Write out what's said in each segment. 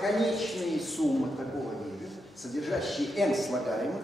Конечные суммы такого вида, содержащие n слагаемых,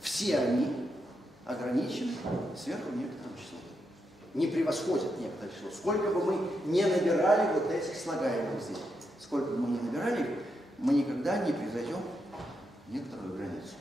все они ограничены сверху некоторым числом. Не превосходят некоторое число. Сколько бы мы не набирали вот этих слагаемых здесь, сколько бы мы не набирали, мы никогда не превзойдем некоторую границу.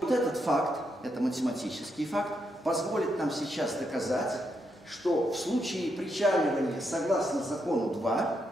Вот этот факт, это математический факт, позволит нам сейчас доказать, что в случае причаливания согласно закону 2,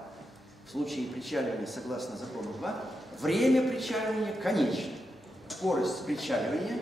в случае причаливания согласно закону 2, время причаливания конечно. Скорость причаливания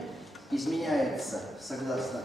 изменяется согласно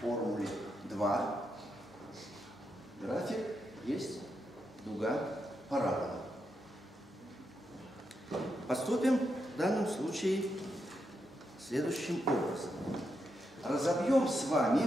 формуле 2. График есть дуга парабола. Поступим в данном случае следующим образом. Разобьем с вами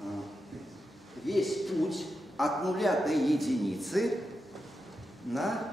э, весь путь от нуля до единицы на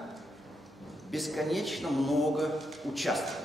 бесконечно много участков.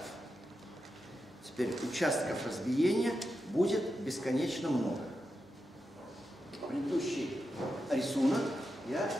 Теперь участков разбиения будет бесконечно много. Предыдущий рисунок я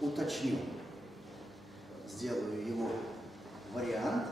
уточню. Сделаю его вариант.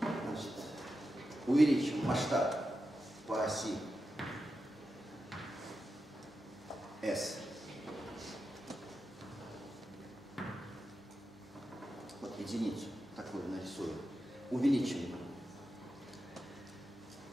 Значит, увеличим масштаб по оси S. Вот единицу такую нарисую. Увеличим его.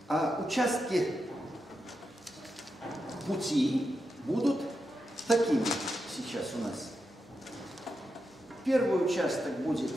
А участки пути будут такими сейчас у нас. Первый участок будет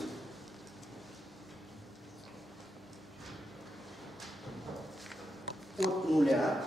от нуля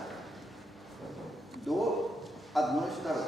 до одной второй.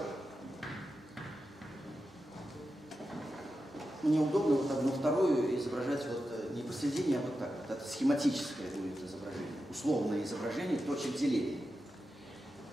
Мне удобно вот одну вторую изображать вот э, не посередине, а вот так. Вот это схематическое будет изображение, условное изображение точек деления.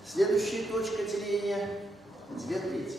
Следующая точка деления – две трети.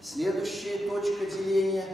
Следующая точка деления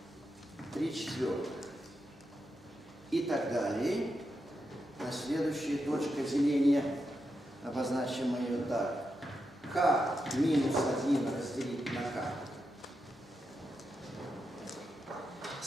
– три четвертых. И так далее. А следующая точка деления, обозначим ее так. k минус 1 разделить на k.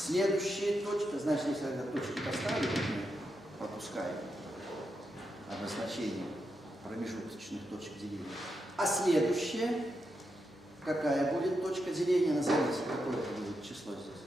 Следующая точка, значит, если я точку поставлю, мы опускаем обозначение промежуточных точек деления. А следующая, какая будет точка деления, назовите, какое это будет число здесь?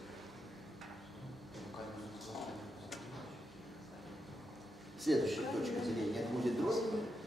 Следующая точка деления, это будет дробь.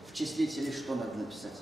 В числителе что надо написать?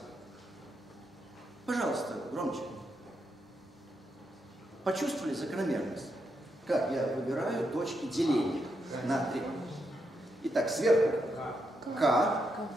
Пожалуйста, громче. Почувствовали закономерность? Как я выбираю точки деления на 3? Итак, сверху К.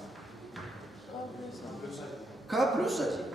К плюс 1.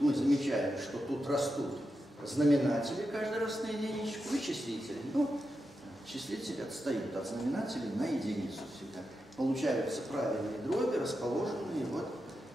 Мы замечаем, что тут растут знаменатели каждый раз на единичку и числители. Ну, числители отстают от знаменателей на единицу всегда. Получаются правильные дроби, расположенные вот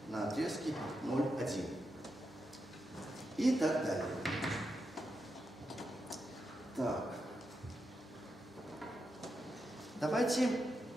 на отрезке 0,1. И так далее. Так. Давайте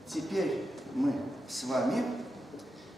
теперь мы с вами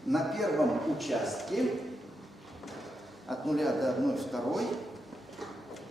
на первом участке от нуля до 1 второй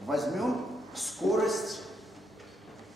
возьмем скорость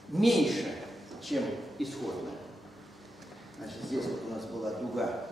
меньше, чем исходная. Значит, здесь вот у нас была дуга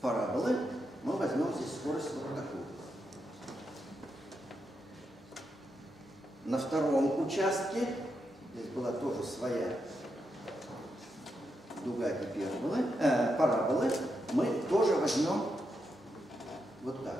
параболы, мы возьмем здесь скорость вот такую. На втором участке, здесь была тоже своя дуга гиперболы, э, параболы, мы тоже возьмем вот так.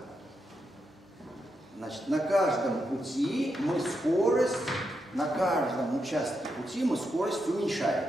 Значит, на каждом пути мы скорость, на каждом участке пути мы скорость уменьшаем.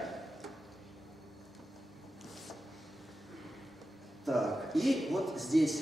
Так, и вот здесь,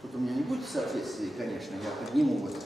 тут у меня не будет соответствия, конечно, я подниму вот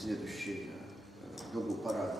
следующий э, дугу парада,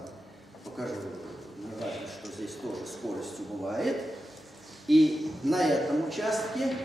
покажу, не важно, что здесь тоже скорость убывает. И на этом участке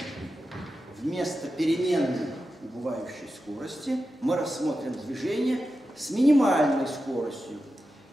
вместо переменной убывающей скорости мы рассмотрим движение с минимальной скоростью,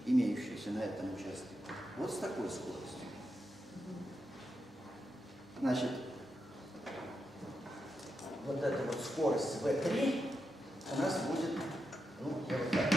имеющейся на этом участке. Вот с такой скоростью. Значит, вот эта вот скорость v3 у нас будет, ну, я вот так,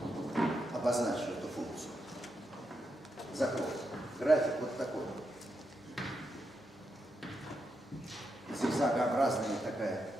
вот, обозначу эту функцию. Закрою. График вот такой. Зигзагообразная такая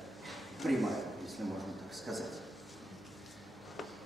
прямая, если можно так сказать.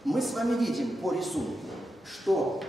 Мы с вами видим по рисунку, что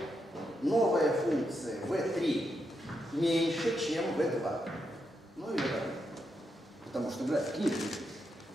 новая функция v3 меньше, чем v2. Ну и потому что график не движется.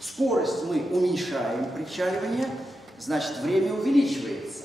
Скорость мы уменьшаем причаливание, значит время увеличивается.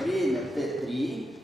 Время t3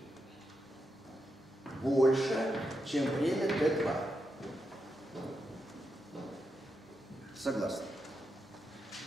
больше, чем время t2. Согласны?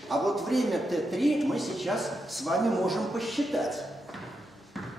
А вот время t3 мы сейчас с вами можем посчитать.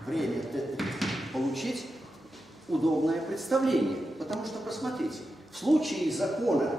Время t3. Получить удобное представление. Потому что, посмотрите, в случае закона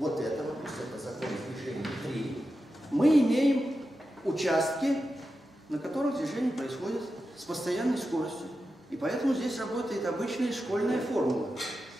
вот этого, пусть это закон движения 3, мы имеем участки, на которых движение происходит с постоянной скоростью. И поэтому здесь работает обычная школьная формула.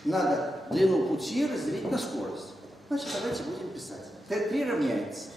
Надо длину пути разделить на скорость. Значит, давайте будем писать. Т3 равняется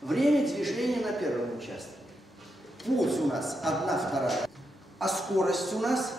время движения на первом участке. Путь у нас 1 вторая, а скорость у нас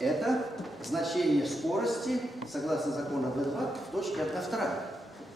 это значение скорости, согласно закону V2, в точке 1 вторая.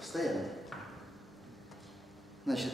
Постоянно. Значит,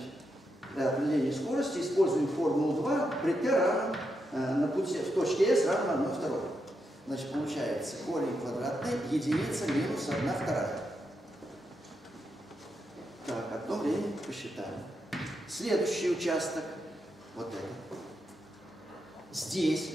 для определения скорости используем формулу 2 при t равном э, на пути в точке s равно 1 второй. Значит, получается корень квадратный единица минус 1 вторая. Так, одно время посчитаем. Следующий участок, вот это. Здесь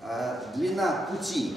а длина пути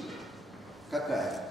какая?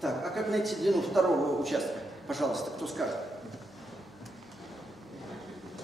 Так, а как найти длину второго участка? Пожалуйста, кто скажет?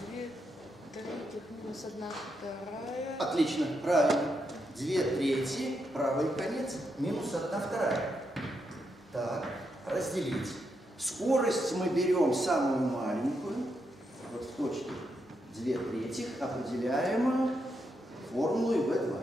Две третьих минус одна вторая. Отлично, правильно. Две трети, правый конец, минус одна вторая. Так, разделить. Скорость мы берем самую маленькую, вот в точке две третьих, определяемую формулой V2.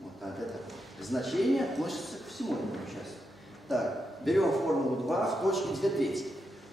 Вот так это значение относится к всему этому участку. Так, берем формулу 2 в точке 2 трети.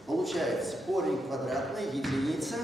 Получается корень квадратный единица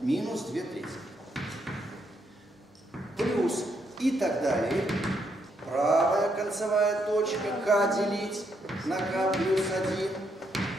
минус 2 трети. Плюс и так далее. Правая концевая точка К делить на К плюс 1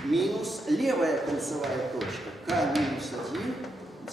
минус левая концевая точка К минус 1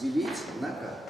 делить на К.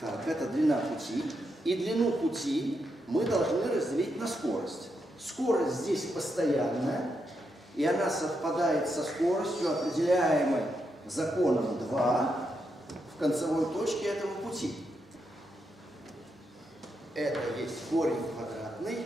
Так, это длина пути. И длину пути мы должны разделить на скорость. Скорость здесь постоянная, и она совпадает со скоростью, определяемой законом 2 в концевой точке этого пути. Это есть корень квадратный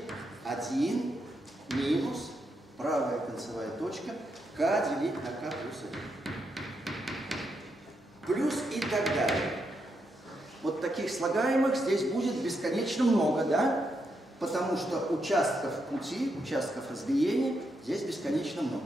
1 минус правая концевая точка k делить на k плюс 1. Плюс и так далее. Вот таких слагаемых здесь будет бесконечно много, да? Потому что участков пути, участков разбиения здесь бесконечно много.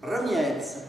Равняется.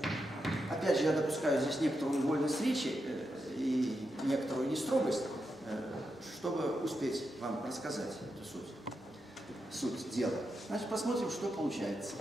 Опять же, я допускаю здесь некоторую вольность речи э, и некоторую нестрогость, э, чтобы успеть вам рассказать эту суть, суть дела. Значит, посмотрим, что получается.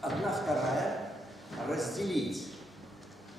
Одна вторая разделить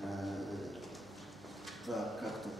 э, так, как тут,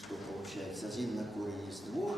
что получается? Один на корень из двух.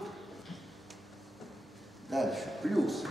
Дальше, плюс.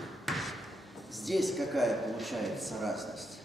Здесь какая получается разность?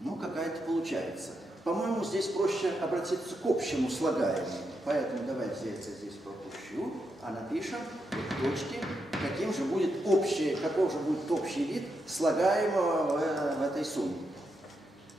Ну, какая-то получается. По-моему, здесь проще обратиться к общему слагаемому. Поэтому давайте я это здесь пропущу, а напишем в точке, каким же будет общий, каков же будет общий вид слагаемого в, в этой сумме.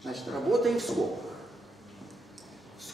Значит, работаем в скобках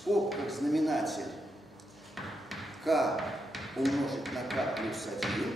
скобках знаменатель k умножить на k плюс 1,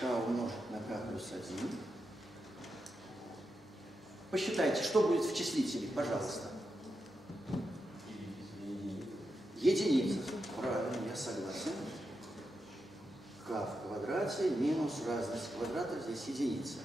k умножить на k плюс 1. Посчитайте, что будет в числителе, пожалуйста. Единица. Правильно, я согласен. k в квадрате минус разность квадрата, здесь единица.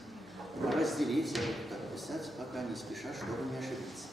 Разделить, я буду так писать, пока не спеша, чтобы не ошибиться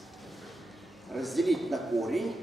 разделить на корень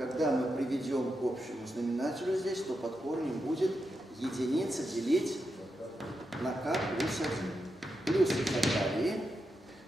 когда мы приведем к общему знаменателю здесь, то под корнем будет единица делить на k плюс 1. Плюс и так далее.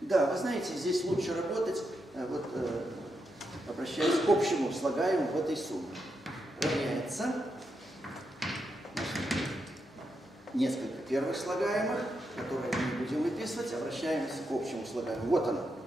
Да, вы знаете, здесь лучше работать, э, вот, э, обращаясь к общему слагаемому в этой сумме. Равняется несколько первых слагаемых, которые мы будем выписывать, обращаемся к общему слагаемому. Вот оно.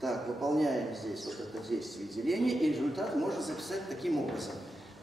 Так, выполняем здесь вот это действие деления, и результат можно записать таким образом.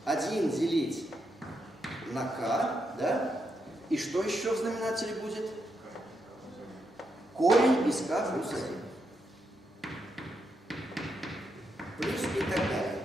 1 делить на k, да? И что еще в знаменателе будет? Корень из k плюс 1. Плюс и так далее.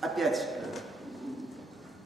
Опять э,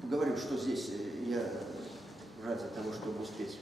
говорю, что здесь э, я ради того, чтобы успеть,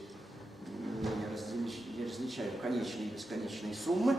не различаю конечные и бесконечные суммы,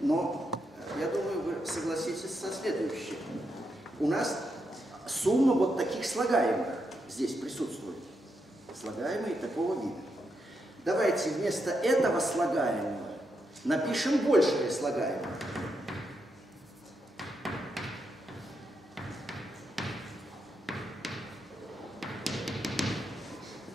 но я думаю, вы согласитесь со следующим. У нас сумма вот таких слагаемых здесь присутствует. Слагаемые такого вида. Давайте вместо этого слагаемого напишем большее слагаемое.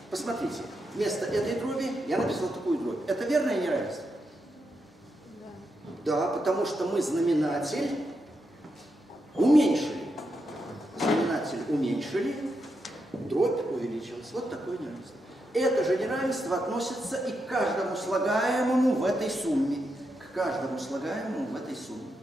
Посмотрите, вместо этой дроби я написал такую дробь. Это верное неравенство? Да, потому что мы знаменатель уменьшили. Знаменатель уменьшили, дробь увеличилась. Вот такое неравенство. Это же неравенство относится и к каждому слагаемому в этой сумме. К каждому слагаемому в этой сумме.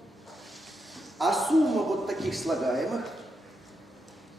А сумма вот таких слагаемых,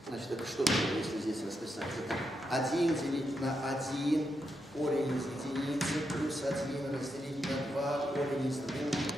значит, это что если здесь расписать? Это 1 делить на 1, корень из единицы, плюс 1 разделить на 2, корень из 2,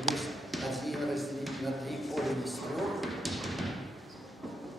плюс 1 разделить на 3, корень из 3.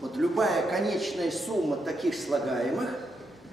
Вот любая конечная сумма таких слагаемых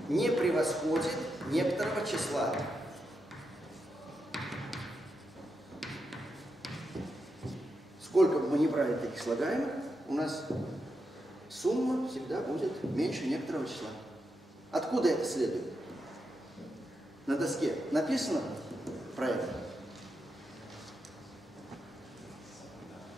не превосходит некоторого числа. Сколько бы мы ни брали таких слагаемых, у нас сумма всегда будет меньше некоторого числа. Откуда это следует? На доске написано про это?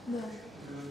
Да.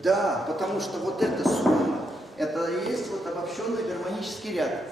Да, потому что вот эта сумма, это и есть вот обобщенный гармонический ряд.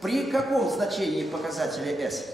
При каком значении показателя S?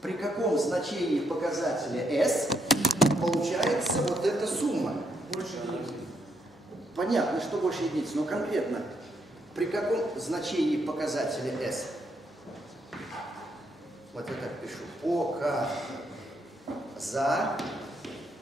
При каком значении показателя S получается вот эта сумма? Больше единицы. Понятно, что больше единиц, но конкретно при каком значении показателя S? Вот я так пишу. Пока за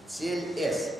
цель S.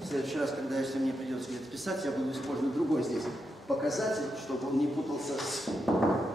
В следующий раз, когда если мне придется где-то писать, я буду использовать другой здесь показатель, чтобы он не путался с,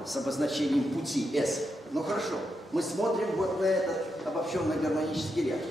с обозначением пути S. Ну хорошо, мы смотрим вот на этот обобщенный гармонический ряд.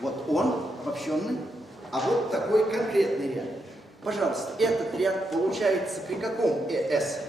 Вот он обобщенный, а вот такой конкретный ряд. Пожалуйста, этот ряд получается при каком S?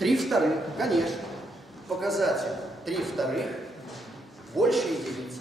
Три вторых, конечно. Показатель три вторых больше единицы.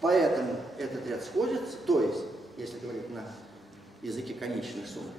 Поэтому этот ряд сходится, то есть, если говорить на языке конечных сумм,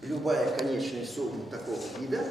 любая конечная сумма такого вида,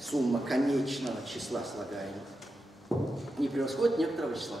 сумма конечного числа слагаемых, не превосходит некоторого числа.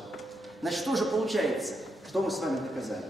Значит, что же получается? Что мы с вами доказали?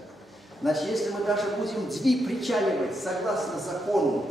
Значит, если мы даже будем дви причаливать согласно закону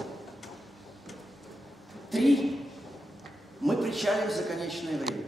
3, мы причалим за конечное время.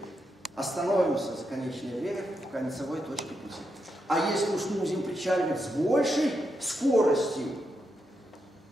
Остановимся за конечное время в концевой точке пути. А если уж мы будем причаливать с большей скоростью,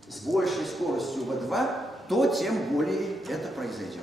с большей скоростью V2, то тем более это произойдет.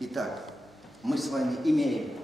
Итак, мы с вами имеем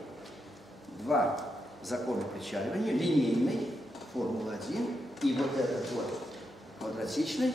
два закона причаливания, линейный, формула 1, и вот этот вот квадратичный,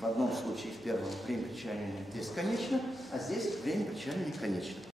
в одном случае, в первом, время причаливания бесконечно, а здесь время причаливания конечно.